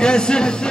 esquece.